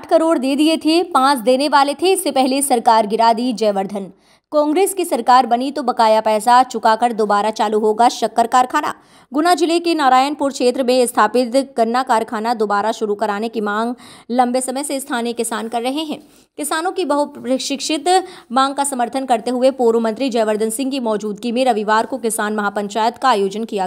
आठ करोड़ दे दिए थे, पाँच देने वाले थे। इससे पहले सरकार गिरा दी जयवर्धन। कांग्रेस की सरकार बनी तो बकाया पैसा चुकाकर दोबारा चालू होगा शक्कर कारखाना। गुना ज़िले के नारायणपुर क्षेत्र में स्थापित गन्ना कारखाना दोबारा शुरू कराने की मांग लंबे समय से स्थानीय किसान कर रहे हैं। किसानों की बहुप्रशिक्षित मांग का समर्थन करते हुए पूर्व मंत्री जयवर्धन सिंह की मौजूदगी में रविवार को किसान महापंचायत का आयोजन किया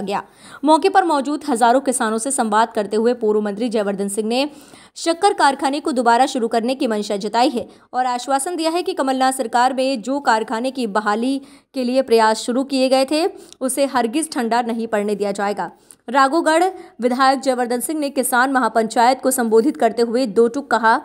गया। मौके पर मौजूद हज़ारों किसानों से संवाद करते हुए पूर्व मंत्री जयवर्धन सिंह ने शक्कर कारखाने को दोबारा शुरू करने की मंशा जताई है और आश्वासन दिया है कि कमलनाथ सरकार में जो कारखाने की बहाली के लिए प्रयास शुरू किए गए थे, उसे हरगिज ठंडा नहीं पड़ने दिया जाएगा। राघोगढ़ विधायक जयवर्धन सिंह ने किसान महापंचायत को संबोधित करते हुए दो टुक कहा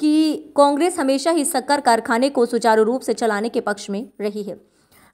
कि कांग्रेस हमेशा ही शक्कर कारखाने को सुचारू रूप से चलाने के पक्ष में रही है।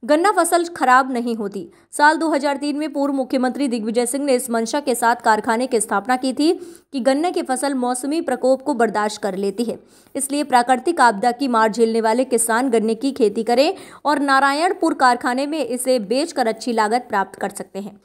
गन्ना फ़सल खराब नहीं होती। साल 2003 में पूर्व मुख्यमंत्री दिग्विजय सिंह ने इस मंशा के साथ कारखाने की स्थापना की थी कि गन्ने की फ़सल मौसमी प्रकोप को बर्दाश्त कर लेती है। इसलिए प्राकृतिक आपदा की मार झेलने वाले किसान गन्ने की खेती करें और नारायणपुर कारखाने में इसे बेचकर अच्छी लागत प्राप्त कर सकते हैं।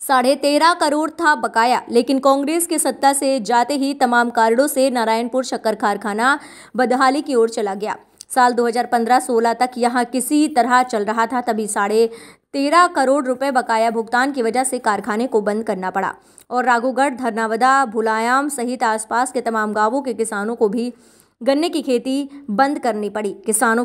साढ़े तेरह करोड़ था बकाया, लेकिन कांग्रेस के सत्ता से जाते ही तमाम कारणों से नारायणपुर शक्कर कारखाना बदहाली की ओर चला गया। साल 2015-16 तक यहाँ किसी तरह चल रहा था, तभी साढ़े तेरह करोड़ रुपए बकाया भुगतान की वजह से कारखाने को बंद करना पड़ा। और राघोगढ़, धरनावदा, भुलायाम सहित आसपास के तमाम गाँवों के किसानों को भी गन्ने की खेती बंद करनी पड़ी। किसानों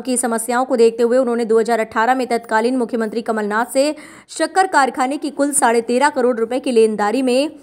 की समस्याओं को देखते हुए उन्होंने 2018 में तत्कालीन मुख्यमंत्री कमलनाथ से शक्कर कारखाने की कुल साढ़े तेरह करोड़ रुपए की लेनदारी में,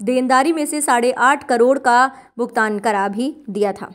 देनदारी में से साढ़े आठ करोड़ का भुगतान करा भी दिया था।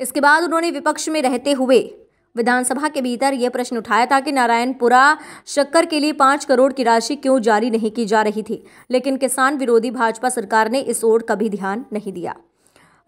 इसके बाद उन्होंने विपक्ष में रहते हुए विधानसभा के भीतर यह प्रश्न उठाया था कि नारायणपुरा शक्कर के लिए पाँच करोड़ की राशि क्यों जारी नहीं की जा रही थी? लेकिन किसान विरोधी भाजपा सरकार ने इस ओर कभी ध्यान नहीं दिया।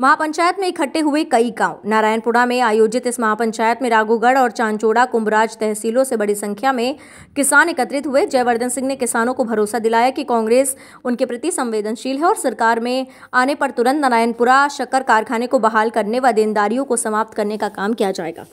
महापंचायत में इकट्ठे हुए कई गाँव। नारायणपुरा में आयोजित इस महापंचायत में राघोगढ़ और चांचोड़ा कुंभराज तहसीलों से बड़ी संख्या में किसान एकत्रित हुए। जयवर्धन सिंह ने किसानों को भरोसा दिलाया कि कांग्रेस उनके प्रति संवेदनशील है और सरकार में आने पर तुरंत नारायणपुरा शक्कर कारखाने को बहाल करने व देनदारियों को समाप्त करने का काम किया जाएगा।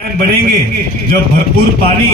बनेंगे, जब भरपूर पानी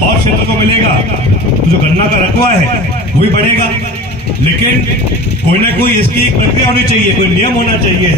और क्षेत्र को मिलेगा तो जो गन्ना का रकबा है, वो भी बढ़ेगा। लेकिन कोई ना कोई इसकी एक प्रक्रिया होनी चाहिए, कोई नियम होना चाहिए।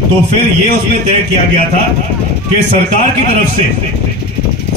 तो फिर ये उसमें तय किया गया था कि सरकार की तरफ़ से,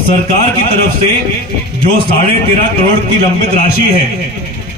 सरकार की तरफ़ से जो साढ़े तेरह करोड़ की लंबित राशि है,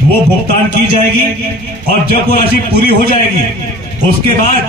वो भुगतान की जाएगी और जब वो राशि पूरी हो जाएगी, उसके बाद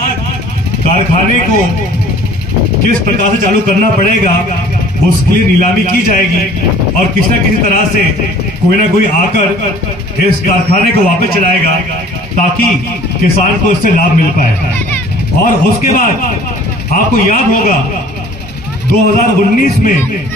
कारखाने को किस प्रकार से चालू करना पड़ेगा उसके लिए नीलामी की जाएगी और किसी ना किसी तरह से कोई ना कोई आकर इस कारखाने को वापस चलाएगा ताकि किसान को इससे लाभ मिल पाए। और उसके बाद आपको याद होगा 2019 में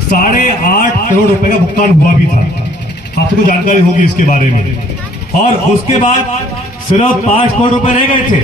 साढ़े आठ करोड़ रुपए का भुगतान हुआ भी था। आपको जानकारी होगी इसके बारे में। और उसके बाद सिर्फ़ पाँच करोड़ रुपए रह गए थे।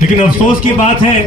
लेकिन अफसोस की बात है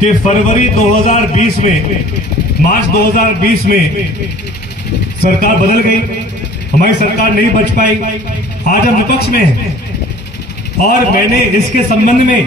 कि फरवरी 2020 में मार्च 2020 में सरकार बदल गई। हमारी सरकार नहीं बच पाई। आज हम विपक्ष में हैं। और मैंने इसके संबंध में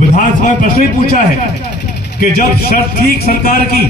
विधानसभा में प्रश्न भी पूछा है कि जब शर्त थी सरकार की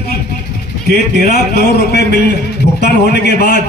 कि तेरह करोड़ रुपए मिल, भुगतान होने के बाद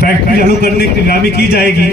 फैक्ट्री चालू करने की नीलामी की जाएगी,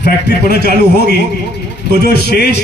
फैक्ट्री पुनः चालू होगी तो जो शेष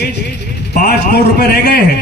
पाँच करोड़ रुपए रह गए हैं,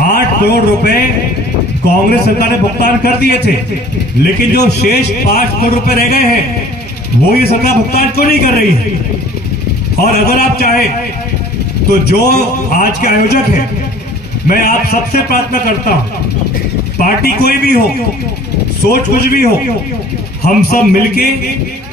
आठ करोड़ रुपए कांग्रेस सरकार ने भुगतान कर दिए थे, लेकिन जो शेष पाँच करोड़ रुपए रह गए हैं, वो ये सरकार भुगतान क्यों नहीं कर रही है? और अगर आप चाहे तो जो आज के आयोजक है, मैं आप सबसे प्रार्थना करता हूँ, पार्टी कोई भी हो सोच कुछ भी हो। हम सब मिलके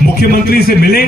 मुख्यमंत्री से मिले,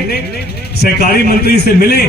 सहकारी मंत्री से मिले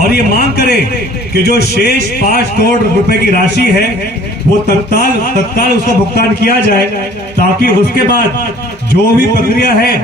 और ये मांग करें कि जो शेष पाँच करोड़ रुपए की राशि है, वो तत्काल तत्काल उसका भुगतान किया जाए ताकि उसके बाद जो भी प्रक्रिया है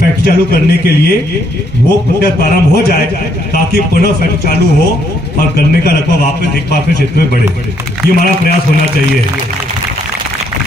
फैक्ट्री चालू करने के लिए वो प्रक्रिया प्रारंभ हो जाए ताकि पुनः फैक्ट्री चालू हो और करने का रकबा वापस एक बार फिर क्षेत्र में बढ़े। ये हमारा प्रयास होना चाहिए।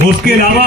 उसके अलावा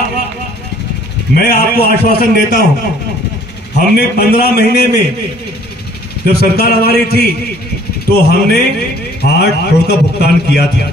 मैं आपको आश्वासन देता हूँ, हमने पंद्रह महीने में जब सरकार हमारी थी तो हमने आठ करोड़ का भुगतान किया था।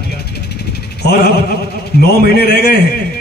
और अब नौ महीने रह गए हैं।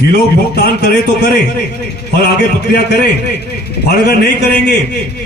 ये लोग भुगतान करें तो करें और आगे प्रक्रिया करें। और अगर नहीं करेंगे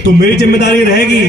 तो मेरी ज़िम्मेदारी रहेगी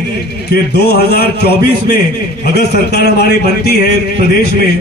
कि 2024 में अगर सरकार हमारी बनती है प्रदेश में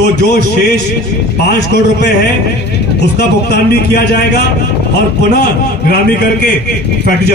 तो जो शेष पाँच करोड़ रुपए है, उसका भुगतान भी किया जाएगा और पुनः निगरानी करके फैक्ट्री